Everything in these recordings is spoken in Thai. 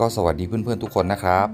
ก็สวัสดีเพื่อนๆทุกคนนะครับ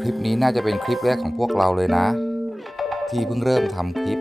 คลิปนี้น่าจะเป็นคลิปแรกของพวกเราเลยนะ ที่เพิ่งเริ่มทำคลิป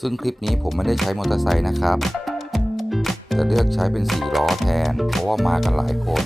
ซึ่งคลิปนี้ผมไม่ได้ใช้มอเตอร์ไซค์นะครับ จะเลือกใช้เป็น4ล้อแทน เพราะว่ามากันหลายคน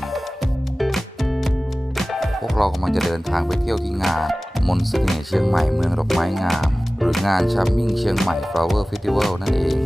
พวกเรากำลังจะเดินทางไปเที่ยวที่งาน มนต์เสน่ห์เชียงใหม่เมืองดอกไม้งาม หรืองานชัมมิ่งเชียงใหม่ Flower Festival นั่นเอง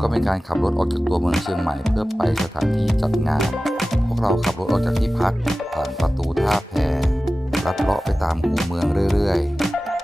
ก็เป็นการขับรถออกจากตัวเมืองเชียงใหม่เพื่อไปสถานที่จัดงาน เราขับรถออกจากที่พักผ่านประตูท่าแพลัดเลาะไปตามคูเมืองเรื่อย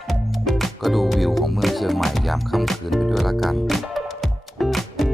ๆ ก็ดูวิวของเมืองเชียงใหม่ยามค่ำคืนไปด้วยละกัน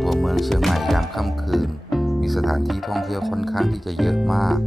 ตัวเมืองเชียงใหม่ยามค่ำคืน มีสถานที่ท่องเที่ยวค่อนข้างที่จะเยอะมาก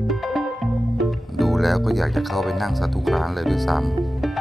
ดูแล้วก็อยากจะเข้าไปนั่งสักทุกร้านเลยด้วยซ้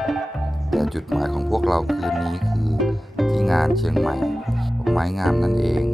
ำแต่จุดหมายของพวกเราคืนนี้คือที่งานเชียงใหม่ไม้งามนั่นเอง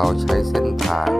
เราใช้เส้นทาง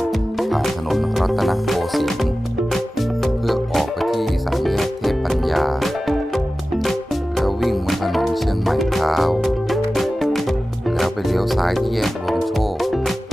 ผ่านถนนรัตนโกสินทร์เพื่อออกไปที่สามแยกเทพปัญญา แล้ววิ่งบนถนนเชียงใหม่พร้าวแล้วไปเลี้ยวซ้ายที่แยกรวมโชค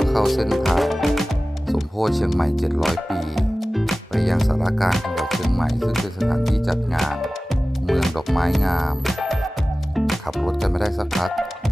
เข้าเส้นทางสมโพธิเชียงใหม่ 700 ปี ไปยังสารกลารจังหวัดเชียงใหม่ซึ่งเป็นสถานที่จัดงาน เมืองดอกไม้งาม ขับรถกันไม่ได้สักพัก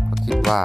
ก็คิดว่า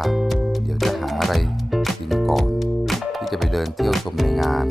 มในงาน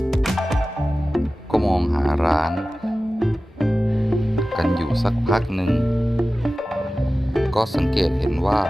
ก็มองหาร้าน กันอยู่สักพักหนึ่ง ก็สังเกตเห็นว่า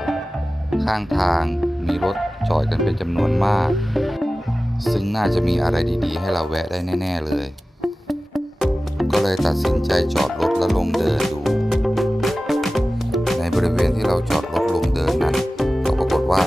ข้างทางมีรถจอดกันเป็นจำนวนมาก ซึ่งน่าจะมีอะไรดีๆ ให้เราแวะได้แน่ ๆ เลย ก็เลยตัดสินใจจอดรถแล้วลงเดินดู ในบริเวณที่เราจอดรถลงเดินนั้น ก็ปรากฏว่า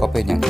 ก็เป็นอย่างที่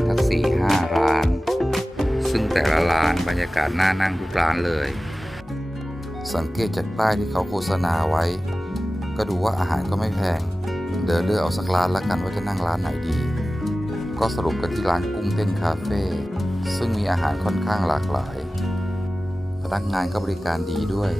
ณทักสี่ห้าร้าน ซึ่งแต่ละร้านบรรยากาศน่านั่งทุกร้านเลย สังเกตจากป้ายที่เขาโฆษณาไว้ ก็ดูว่าอาหารก็ไม่แพง เดินเลือกเอาสักร้านละกันว่าจะนั่งร้านไหนดี ก็สรุปกันที่ร้านกุ้งเต้นคาเฟ่ซึ่งมีอาหารค่อนข้างหลากหลาย พนักงานก็บริการดีด้วย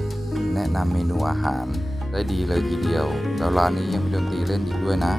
แนะนำเมนูอาหารได้ดีเลยทีเดียว แล้วร้านนี้ยังมีดนตรีเล่นอีกด้วยนะ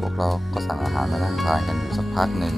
พวกเราก็สั่งอาหารมานั่งทานกันอยู่สักพักหนึ่ง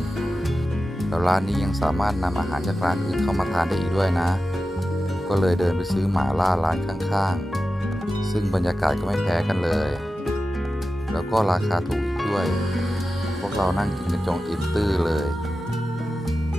แล้วร้านนี้ยังสามารถนำอาหารจากร้านอื่นเข้ามาทานได้อีกด้วยนะ ก็เลยเดินไปซื้อหมาล่าร้านข้างๆ ซึ่งบรรยากาศก็ไม่แพ้กันเลย แล้วก็ราคาถูกอีกด้วย พวกเรานั่งกินกันจงอิ่มตื้อเลย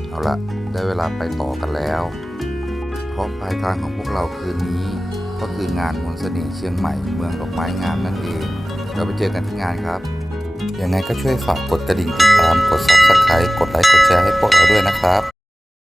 เอาละได้เวลาไปต่อกันแล้ว เพราะปลายทางของพวกเราคืนนี้ ก็คืองานมนต์เสน่ห์เชียงใหม่เมืองดอกไม้งามนั่นเอง เราไปเจอกันที่งานครับ ยังไงก็ช่วยฝากกดกระดิ่งติดตาม กด subscribe กดไลค์ กดแชร์ให้พวกเราด้วยนะครับ